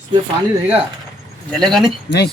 इसमें पानी रहेगा जलेगा नहीं नहीं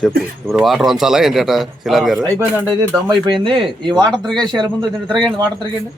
చెప్పు ఇప్పుడు వాటర్ వంచాలా ఏంటట శిలార్ గారు అయిపోయిందండి ఇది దమ్ అయిపోయింది ఈ వాటర్ తిరిగేసేయాలి ముందు దీన్ని తిరగండి వాటర్ తిరగండి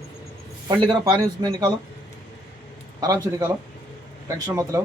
पढ़ लिख रहा पानी उसमें निकालो आराम से निकालो टेंशन मत लो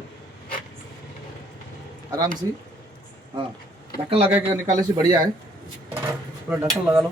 आराम से हाँ ढक्कन लगा के निकाले से बढ़िया है पूरा ढक्कन लगा लो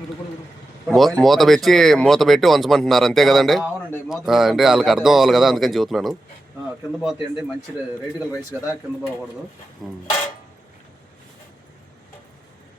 रुको, रुको, रुको। थोड़ा మూ- पहले- మూత పెట్టి మూత పెట్టి వంచమంటున్నారు అంతే కదండి ఆ, అవునండి మూత ఆ, అంటే వాళ్ళకి అర్థం అవ్వాలి కదా అందుకని చెబుతున్నాను ఆ, కింద పోతాయండి మంచి రేడికల్ రైస్ కదా కింద పోకూడదు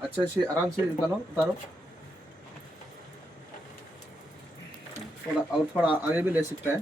अच्छा से आराम से निकालो उतारो थोड़ा और थोड़ा आगे भी ले सकता है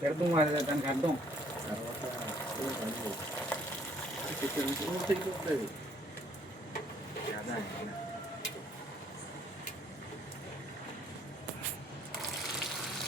कर दूंगा कर दूं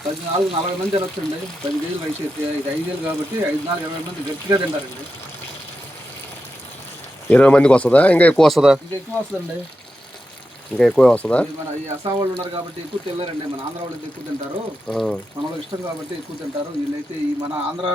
పది నాలుగు నలభై మంది తినొచ్చండి. పది కేజీలు రైస్ అయితే ఇది ఐదు వేలు కాబట్టి ఐదు నాలుగు ఇరవై మంది గట్టిగా తింటారండి. ఇరవై మందికి వస్తుందా? ఇంకా ఎక్కువ వస్తుందా? ఇది ఎక్కువ వస్తుందండి. ఇంకా ఎక్కువ వస్తుందా? మన ఈ అస్సాం వాళ్ళు ఉన్నారు కాబట్టి ఎక్కువ తినలేరండి. మన ఆంధ్ర వాళ్ళు ఎక్కువ తింటారు. మన వాళ్ళు ఇష్టం కాబట్టి ఎక్కువ తింటారు. వీళ్ళైతే ఈ మన ఆంధ్ర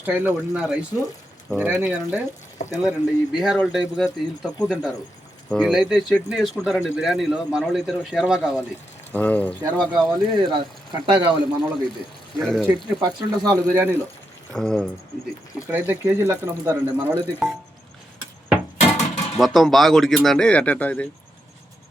స్టైల్లో వండిన రైస్ బిర్యానీ అంటే తినలేరండి. ఈ బీహార్ వాళ్ళ టైప్గా వీళ్ళు తక్కువ తింటారు. వీళ్ళైతే చట్నీ వేసుకుంటారండి బిర్యానీలో. మన వాళ్ళు అయితే షేర్వా కావాలి. ఆ, షేర్వా కావాలి కట్టా కావాలి మన వాళ్ళకైతే వీళ్ళకి చట్నీ పచ్చడి చాలు బిర్యానీలో. ఆ. ఇది. ఇక్కడైతే కేజీ లెక్కన అమ్ముతారండి. మన వాళ్ళైతే మొత్తం బాగా ఉడికిందండి. ఎట్ట ఇది?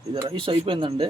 ఇది రైస్ అయిపోయిందండి.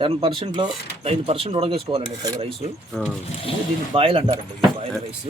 టెన్ పర్సెంట్లో ఐదు పర్సెంట్ ఉడకేసుకోవాలండి ఇట్లా రైస్. ఇది దీన్ని బాయిల్ అంటారండి ఇది బాయిల్ రైస్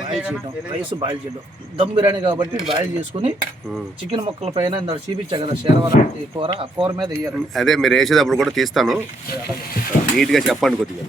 బాయిల్ చేయడం రైస్ బాయిల్ చేయడం దమ్ బిర్యానీ కాబట్టి ఇది బాయిల్ చేసుకుని. చికెన్ ముక్కల పైన చూపించా కదా శేరవాలంటే ఈ కూర ఆ కూర మీద వేయాలండి. అదే మీరు వేసేటప్పుడు కూడా తీస్తాను. నీట్గా చెప్పండి కొద్దిగా.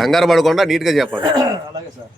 కంగారు పడకుండా నీట్గా చెప్పండి. అలాగే సార్.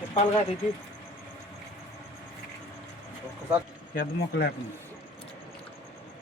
తిప్పాలిగా ఇది ఒక్కసారి పెద్ద మొక్క లేకుండా.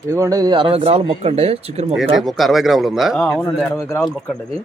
ఇదిగోండి ఇది అరవై గ్రాముల మొక్క అండి చికెన్ మొక్క. అరవై గ్రాములు ఉందా? అవునండి అరవై గ్రాముల మొక్క అండి ఇది.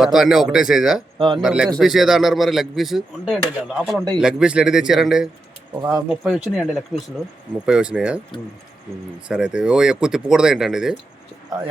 మొత్తం అన్ని ఒకటే సైజా మరి లెగ్ పీస్ ఏదో అన్నారు మరి లెగ్ పీస్ ఉంటాయండి లోపల ఉంటాయి. లెగ్ పీస్లు ఎన్ని తెచ్చారండి? ఒక ముప్పై వచ్చినాయండి లెగ్ పీసులు ముప్పై వచ్చినాయా? సరే అయితే. ఓ ఎక్కువ తిప్పకూడదు ఏంటండి ఇది?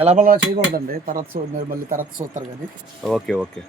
ఎలా బలా చేయకూడదండి తర్వాత మళ్ళీ తర్వాత చూస్తారు కానీ. Okay okay.